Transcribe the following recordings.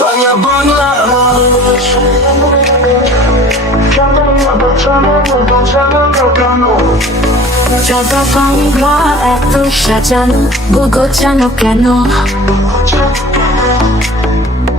Tanya Bangladesh চাঁদা বাংলা এত সাজানো গোগোচানো কেন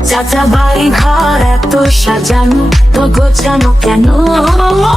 চাচা বাড়ি ঘর এত সাজানো তো গোছানো কেন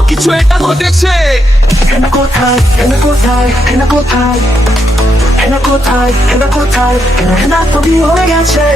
কিছু একটা ঘটেছে হেনা কোথায় হেনা কোথায় হেনা কোথায় হেনা কোথায় হেনা কোথায় হেনা তো হয়ে গেছে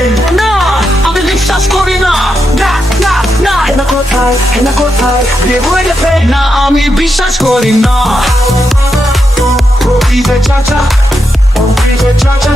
কোথায় হেনা কোথায়? হয়ে না আমি বিশ্বাস করি না। চাচা চাচা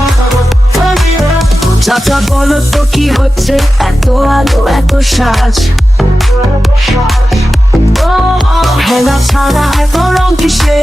চাচা বলো তো কি হচ্ছে? এত আলো এত সাজ। হেলা ছাড়া এত রং কিসে?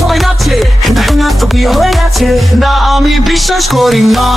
সবাই নাচছে হেনা হেনা হয়ে গেছে না আমি বিশ্বাস করি না।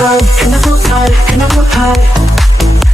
হেনা কোথায় হেনা কোথায়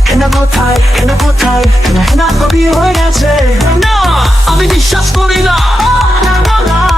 হেনা কোথায় হেনা কোথায় হেনা কোথায় হেনা হেনা তো বিয়ে I গেছে না আমি বিশ্বাস করি না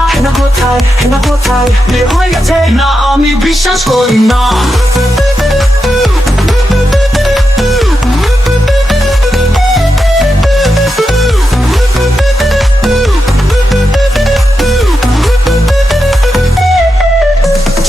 হেনা কোথায় হেনা কোথায় বিয়ে হয়ে গেছে না আমি বিশ্বাস করি না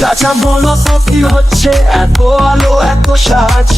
চাচা বলো তো কি হচ্ছে? এত আলো এত সাজ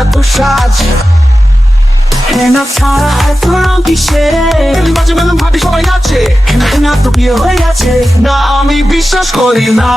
এত সাজ। হেনা ছাড়া এত রং কিসে? মাঝে মাঝে ভাবি সবাই হেনা হেনা তো বিয়ে হয়ে গেছে। না আমি বিশ্বাস করি না।